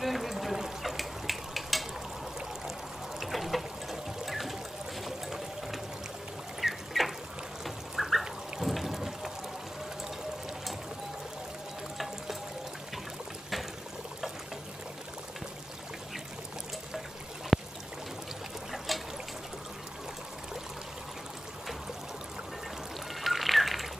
plein de